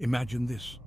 Imagine this.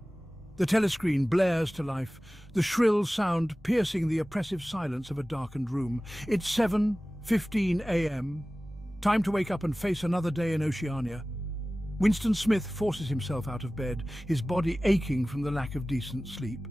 The telescreen blares to life, the shrill sound piercing the oppressive silence of a darkened room. It's 7.15 a.m. Time to wake up and face another day in Oceania. Winston Smith forces himself out of bed, his body aching from the lack of decent sleep.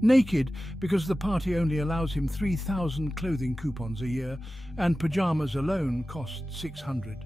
Naked because the party only allows him 3,000 clothing coupons a year and pyjamas alone cost 600.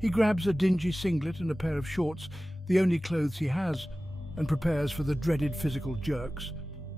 He grabs a dingy singlet and a pair of shorts, the only clothes he has, and prepares for the dreaded physical jerks.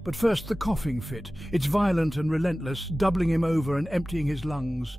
But first the coughing fit. It's violent and relentless, doubling him over and emptying his lungs.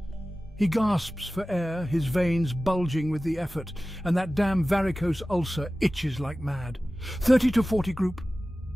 He gasps for air, his veins bulging with the effort, and that damn varicose ulcer itches like mad. Thirty to forty group.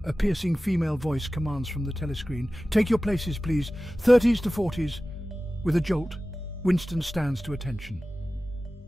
A piercing female voice commands from the telescreen. Take your places, please. Thirties to forties. With a jolt, Winston stands to attention.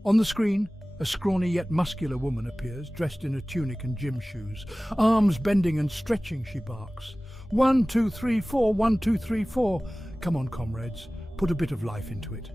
On the screen, a scrawny yet muscular woman appears, dressed in a tunic and gym shoes. Arms bending and stretching, she barks. One, two, three, four, one, two, three, four. Come on, comrades, put a bit of life into it.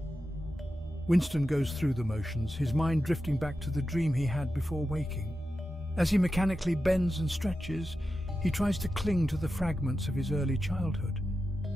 Winston goes through the motions, his mind drifting back to the dream he had before waking. As he mechanically bends and stretches, he tries to cling to the fragments of his early childhood.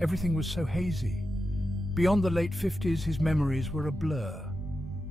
Everything was so hazy. Beyond the late 50s, his memories were a blur.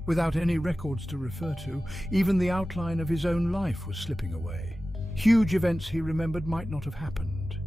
Without any records to refer to, even the outline of his own life was slipping away. Huge events he remembered might not have happened.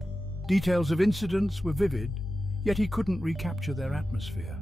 Details of incidents were vivid, yet he couldn't recapture their atmosphere.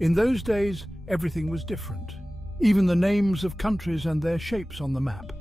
In those days, everything was different, even the names of countries and their shapes on the map.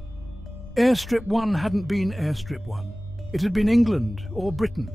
Airstrip 1 hadn't been Airstrip 1. It had been England or Britain.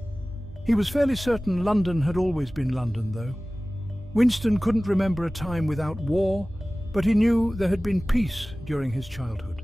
He was fairly certain London had always been London, though. Winston couldn't remember a time without war, but he knew there had been peace during his childhood.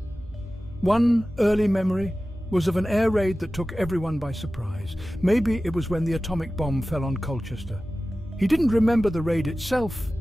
One early memory was of an air raid that took everyone by surprise. Maybe it was when the atomic bomb fell on Colchester. He didn't remember the raid itself,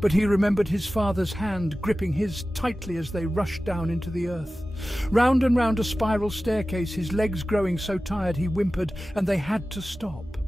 but he remembered his father's hand gripping his tightly as they rushed down into the earth. Round and round a spiral staircase, his legs growing so tired he whimpered, and they had to stop.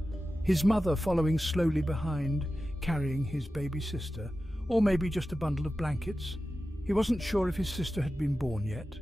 His mother following slowly behind, carrying his baby sister, or maybe just a bundle of blankets. He wasn't sure if his sister had been born yet.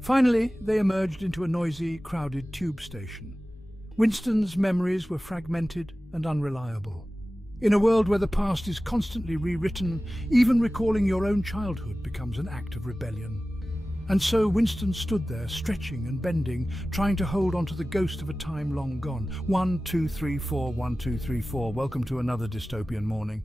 Finally, they emerged into a noisy, crowded tube station. Winston's memories were fragmented and unreliable. In a world where the past is constantly rewritten, even recalling your own childhood becomes an act of rebellion. And so Winston stood there, stretching and bending, trying to hold on to the ghost of a time long gone. One, two, three, four, one, two, three, four. Welcome to another dystopian morning.